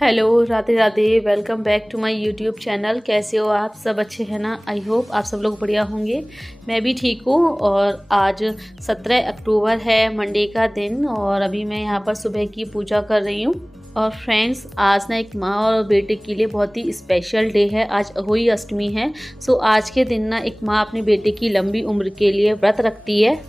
Hello, Radhe Radhe welcome back to my YouTube channel कैसे हो आप? सब अच्छे हैं ना? आई होप आप सब लोग बढ़िया होंगे। मैं भी ठीक हूँ और आज 17 अक्टूबर है मंडे का दिन और अभी मैं यहाँ पर सुबह की पूजा कर रही हूँ। और फ्रेंड्स आज ना एक माँ और बेटे के लिए बहुत ही स्पेशल डे है। आज अहोई अष्टमी है सो आज के दिन ना एक माँ अपने बेटे की लंबी उम्र के लिए व्रत रखती है।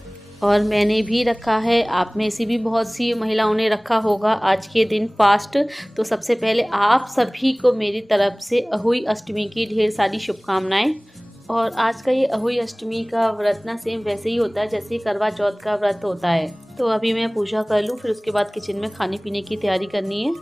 और मैंने भी रखा है। आप में से भी बहुत सी महिलाओं ने रखा होगा। आज के दिन फास्ट। तो सबसे पहले आप सभी को मेरी तरफ़ से अहुई अष्टमी की ढेर सारी शुभकामनाएँ। और आज का ये अहुई अष्टमी का व्रत ना सेम वैसे ही होता है, जैसे करवा चौथ का व्रत होता है। तो अभी मैं पूजा कर लूँ, फिर उसके बाद किचन में खाने पीने की तैयारी करनी है।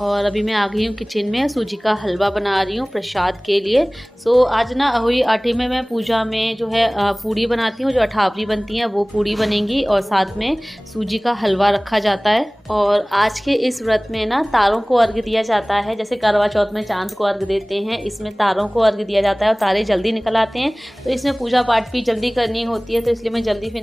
और अभी मैं आ गई हूँ किचन में। सूजी का हलवा बना रही हूँ प्रसाद के लिए। सो आज ना अहुई आटे में मैं पूजा में जो है पूड़ी बनाती हूँ, जो अठावरी बनती हैं, वो पूड़ी बनेंगी और साथ में सूजी का हलवा रखा जाता है। और आज के इस व्रत में ना तारों को अर्घ दिया जाता है, जैसे करवा चौथ में चाँद को अर्घ देते हैं, इसमें तारों को अर्घ दिया जाता है और तारे जल्दी निकल आते हैं। तो इसमें पूजा पाठ भी जल्दी करनी होती है तो इसलिए मैं जल्दी फिर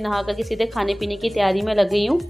नहा करके सीधे खाने पीने की तैयारी में लग गई हूँ।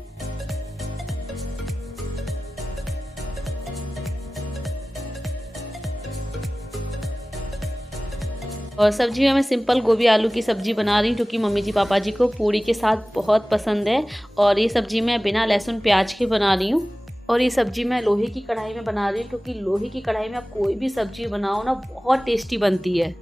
और सब्ज़ी में मैं सिंपल गोभी आलू की सब्ज़ी बना रही हूँ क्योंकि मम्मी जी, पापा जी को पूड़ी के साथ बहुत पसंद है। और ये सब्ज़ी मैं बिना लहसुन, प्याज के बना रही हूँ। और ये सब्ज़ी मैं लोहे की कढ़ाई में बना रही हूँ, क्योंकि लोहे की कढ़ाई में आप कोई भी सब्ज़ी बनाओ ना, बहुत टेस्टी बनती है।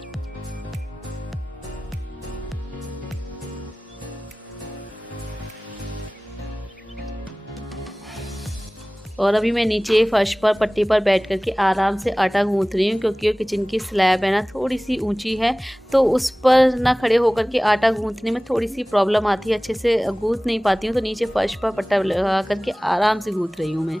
और अभी मैं नीचे फर्श पर, पट्टी पर बैठ करके आराम से आटा गूँथ रही हूँ, क्योंकि किचन की स्लैब है ना थोड़ी सी ऊँची है तो उस पर ना खड़े होकर के आटा गूँथने में थोड़ी सी प्रॉब्लम आती है, अच्छे से गूँथ नहीं पाती हूँ तो नीचे फर्श पर पट्टा लगा करके आराम से गूँथ रही हूँ मैं।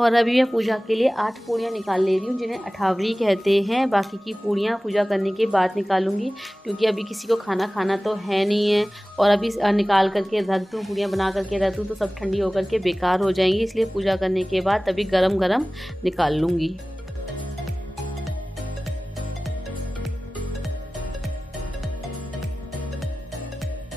और अभी मैं पूजा के लिए आठ पूड़ियाँ निकाल ले रही हूँ, जिन्हें अठावरी कहते हैं। बाकी की पूड़ियाँ पूजा करने के बाद निकालूँगी, क्योंकि अभी किसी को खाना खाना तो है नहीं है। और अभी निकाल करके रख दूँ, पूड़ियाँ बना करके रख दूँ तो सब ठंडी होकर के बेकार हो जाएँगी। इसलिए पूजा करने के बाद तभी गर्म गर्म निकाल लूँगी।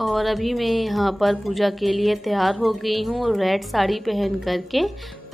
और अभी मैं यहाँ पर पूजा के लिए तैयार हो गई हूँ रेड साड़ी पहन करके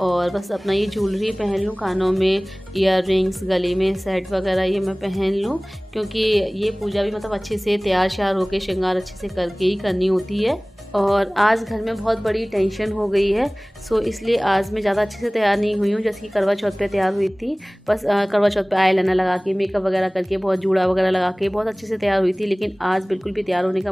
और बस अपना ये ज्वेलरी पहन लूँ। कानों में इयर रिंग्स गले में सेट वगैरह ये मैं पहन लूँ, क्योंकि ये पूजा भी मतलब अच्छे से तैयार श्यार होकर श्रृंगार अच्छे से करके ही करनी होती है। और आज घर में बहुत बड़ी टेंशन हो गई है। सो इसलिए आज मैं ज़्यादा अच्छे से तैयार नहीं हुई हूँ, जैसे कि करवा चौथ पे तैयार हुई थी। बस करवा चौथ पे आई लाइनर लगा के मेकअप वगैरह करके, बहुत जूड़ा वगैरह लगा के बहुत अच्छे से तैयार हुई थी, लेकिन आज बिल्कुल भी तैयार होने का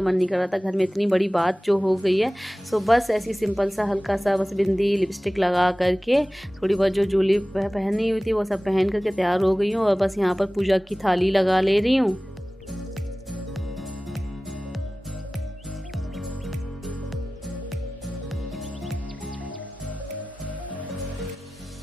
मन नहीं कर रहा था। घर में इतनी बड़ी बात जो हो गई है। सो बस ऐसी सिंपल सा, हल्का सा, बस बिंदी लिपस्टिक लगा करके, थोड़ी बहुत जो जूली पहनी हुई थी, वो सब पहन करके तैयार हो गई हूँ और बस यहाँ पर पूजा की थाली लगा ले रही हूँ।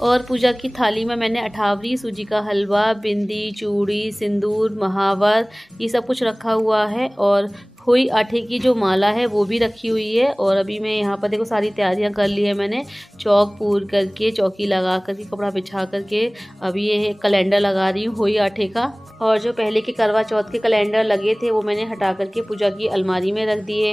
और पूजा की थाली में मैंने अठावरी, सूजी का हलवा, बिंदी, चूड़ी, सिंदूर, महावर, ये सब कुछ रखा हुआ है और खोई आटे की जो माला है वो भी रखी हुई है और अभी मैं यहाँ पर देखो सारी तैयारियाँ कर ली है मैंने। चौक पूर करके, चौकी लगा करके, कपड़ा बिछा करके अभी ये कैलेंडर लगा रही हूँ होई आटे का। और जो पहले के करवा चौथ के कैलेंडर लगे थे वो मैंने हटा करके पूजा की अलमारी में रख दिए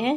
हैं।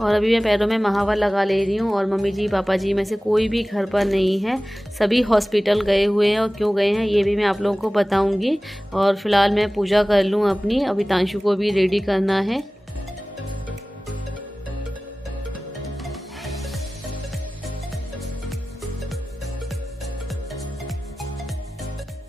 और अभी मैं पैरों में महावर लगा ले रही हूँ और मम्मी जी, पापा जी में से कोई भी घर पर नहीं है। सभी हॉस्पिटल गए हुए हैं और क्यों गए हैं, ये भी मैं आप लोगों को बताऊँगी। और फ़िलहाल मैं पूजा कर लूँ अपनी, अभी तांशु को भी रेडी करना है।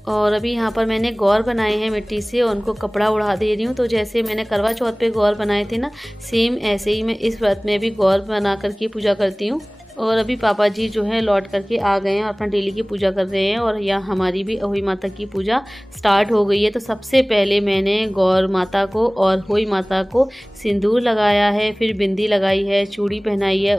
और अभी यहाँ पर मैंने गौर बनाए हैं मिट्टी से और उनको कपड़ा उड़ा दे रही हूँ। तो जैसे मैंने करवा चौथ पे गौर बनाए थे ना सेम ऐसे ही मैं इस व्रत में भी गौर बना करके पूजा करती हूँ। और अभी पापा जी जो है लौट करके आ गए हैं और अपना डेली की पूजा कर रहे हैं और यहाँ हमारी भी अहोई माता की पूजा स्टार्ट हो गई है। तो सबसे पहले मैंने गौर माता को और होई माता को सिंदूर लगाया है, फिर बिंदी लगाई है, चूड़ी पहनाई है,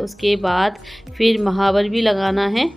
उसके बाद फिर महावर भी लगाना है।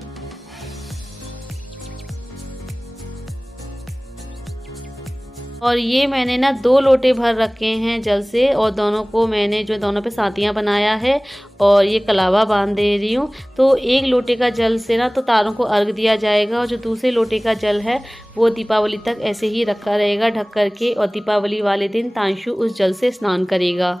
और ये मैंने ना दो लोटे भर रखे हैं जल से और दोनों को मैंने जो दोनों पे सातियाँ बनाया है और ये कलावा बाँध दे रही हूँ। तो एक लोटे का जल से ना तो तारों को अर्घ दिया जाएगा और जो दूसरे लोटे का जल है वो दीपावली तक ऐसे ही रखा रहेगा ढक करके और दीपावली वाले दिन तांशु उस जल से स्नान करेगा।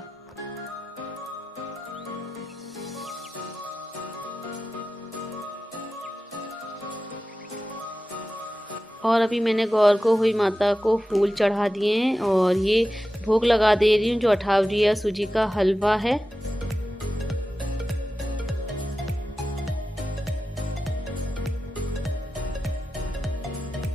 और अभी मैंने गौर को, हुई माता को फूल चढ़ा दिए हैं और ये भोग लगा दे रही हूँ जो अठावरी या सूजी का हलवा है।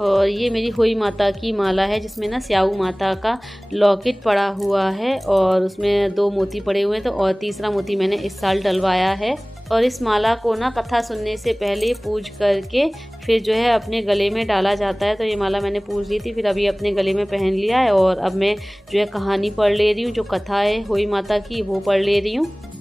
और ये मेरी हुई माता की माला है, जिसमें ना स्याऊ माता का लॉकेट पड़ा हुआ है और उसमें दो मोती पड़े हुए हैं तो और तीसरा मोती मैंने इस साल डलवाया है। और इस माला को ना कथा सुनने से पहले पूज करके फिर जो है अपने गले में डाला जाता है। तो ये माला मैंने पूज ली थी, फिर अभी अपने गले में पहन लिया है और अब मैं जो है कहानी पढ़ ले रही हूँ, जो कथा है, होई माता की, वो पढ़ ले रही हूँ।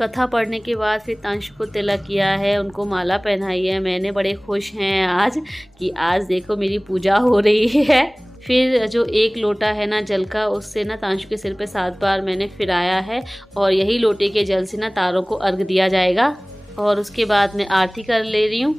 कथा पढ़ने के बाद फिर तंश को तिलक किया है, उनको माला पहनाई है, मैंने बड़े खुश हैं आज कि आज देखो मेरी पूजा हो रही है। फिर जो एक लोटा है ना जल का, उससे ना तांशु के सिर पे सात बार मैंने फिराया है और यही लोटे के जल से ना तारों को अर्घ दिया जाएगा। और उसके बाद मैं आरती कर ले रही हूँ।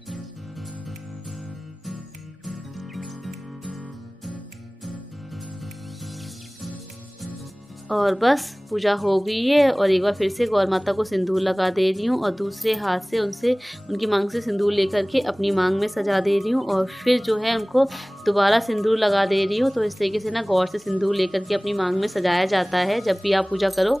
और बस पूजा हो गई है और एक बार फिर से गौर माता को सिंदूर लगा दे रही हूँ और दूसरे हाथ से उनसे, उनकी मांग से सिंदूर लेकर के अपनी मांग में सजा दे रही हूँ और फिर जो है उनको दोबारा सिंदूर लगा दे रही हूँ। तो इस तरीके से ना गौर से सिंदूर लेकर के अपनी मांग में सजाया जाता है जब भी आप पूजा करो।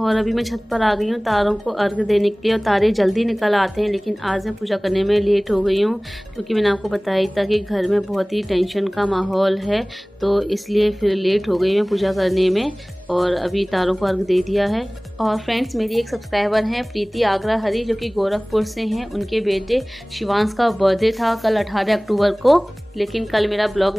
और अभी मैं छत पर आ गई हूँ, तारों को अर्घ देने के लिए और तारे जल्दी निकल आते हैं, लेकिन आज मैं पूजा करने में लेट हो गई हूँ, क्योंकि मैंने आपको बताया था कि घर में बहुत ही टेंशन का माहौल है तो इसलिए फिर लेट हो गई मैं पूजा करने में और अभी तारों को अर्घ दे दिया है। और फ्रेंड्स मेरी एक सब्सक्राइबर हैं, प्रीति आगरा हरी जो कि गोरखपुर से हैं, उनके बेटे शिवांश का बर्थडे था कल 18 अक्टूबर को। लेकिन कल मेरा ब्लॉग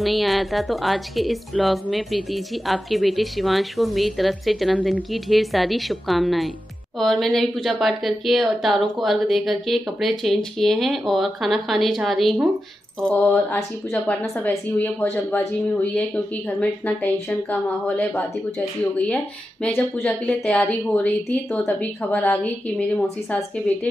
नहीं आया था तो आज के इस ब्लॉग में प्रीति जी, आपके बेटे शिवांश को मेरी तरफ़ से जन्मदिन की ढेर सारी शुभकामनाएँ। और मैंने अभी पूजा पाठ करके और तारों को अर्घ दे करके कपड़े चेंज किए हैं और खाना खाने जा रही हूँ। और आज की पूजा पाठ ना सब ऐसी हुई है, बहुत जल्दबाजी में हुई है, क्योंकि घर में इतना टेंशन का माहौल है, बात ही कुछ ऐसी हो गई है। मैं जब पूजा के लिए तैयारी हो रही थी तो तभी खबर आ गई कि मेरे मौसी सास के बेटे,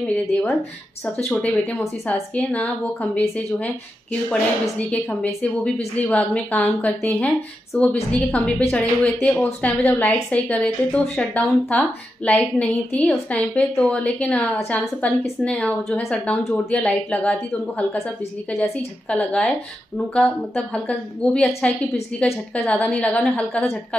मेरे देवर, सबसे छोटे बेटे मौसी सास के ना वो खंबे से जो है गिर पड़े हैं बिजली के खंभे से, वो भी बिजली विभाग में काम करते हैं। सो वो बिजली के खंभे पे चढ़े हुए थे और उस टाइम पे जब लाइट सही कर रहे थे तो शटडाउन था। लाइट नहीं थी उस टाइम पे तो लेकिन अचानक से पता किसने जो है शटडाउन जोड़ दिया लाइट लगा दी तो उनको हल्का सा बिजली का जैसे ही झटका लगा है उनका मतलब हल्का, वो भी अच्छा है कि बिजली का झटका ज़्यादा नहीं लगा, उन्हें हल्का सा झटका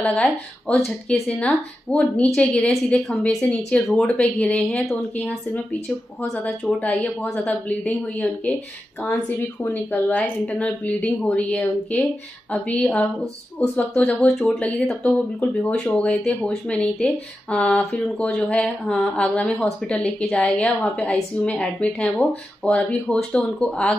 लगा है और झटके से ना वो नीचे गिरे, सीधे खंबे से नीचे रोड पे गिरे हैं तो उनके यहाँ सिर में पीछे बहुत ज़्यादा चोट आई है, बहुत ज़्यादा ब्लीडिंग हुई है उनके, कान से भी खून निकल रहा इंटरनल ब्लीडिंग हो रही है उनके। अभी उस उस वक्त तो जब वो चोट लगी थी तब तो वो बिल्कुल बेहोश हो गए थे होश में नहीं थे। आ, फिर उनको जो है आगरा में हॉस्पिटल लेके जाया गया वहाँ पे आईसीयू में एडमिट हैं वो। और अभी होश तो उनको आ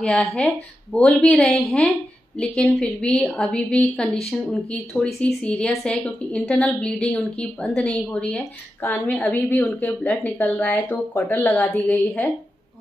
गया है। बोल भी रहे हैं लेकिन फिर भी अभी भी कंडीशन उनकी थोड़ी सी सीरियस है क्योंकि इंटरनल ब्लीडिंग उनकी बंद नहीं हो रही है। कान में अभी भी उनके ब्लड निकल रहा है तो कॉटन लगा दी गई है।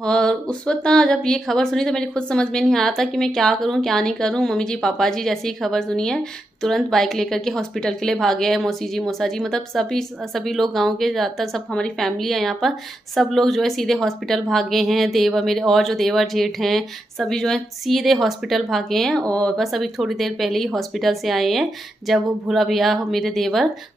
और उस वक्त ना जब ये खबर सुनी तो मेरी खुद समझ में नहीं आ रहा था कि मैं क्या करूँ, क्या नहीं करूँ। मम्मी जी, पापा जी जैसी ही खबर सुनी है। तुरंत बाइक लेकर के हॉस्पिटल के लिए भागे हैं, मौसी जी, मौसा जी। मतलब सभी सभी लोग गाँव के, ज़्यादातर सब हमारी फैमिली है यहाँ पर। सब लोग जो है सीधे हॉस्पिटल भागे हैं। देवर मेरे और जो देवर जेठ हैं, सभी जो है सीधे हॉस्पिटल भागे हैं और बस अभी थोड़ी देर पहले ही हॉस्पिटल से आए हैं। जब वो भूला भैया, मेरे देवर,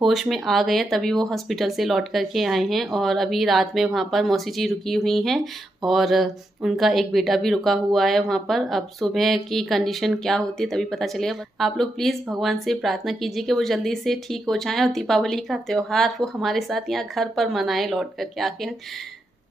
होश में आ गए तभी वो हॉस्पिटल से लौट करके आए हैं और अभी रात में वहाँ पर मौसी जी रुकी हुई हैं और उनका एक बेटा भी रुका हुआ है वहाँ पर। अब सुबह की कंडीशन क्या होती है तभी पता चलेगा। आप लोग प्लीज़ भगवान से प्रार्थना कीजिए कि वो जल्दी से ठीक हो जाएँ और दीपावली का त्यौहार वो हमारे साथ यहाँ घर पर मनाएँ, लौट करके आके।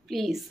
प्लीज़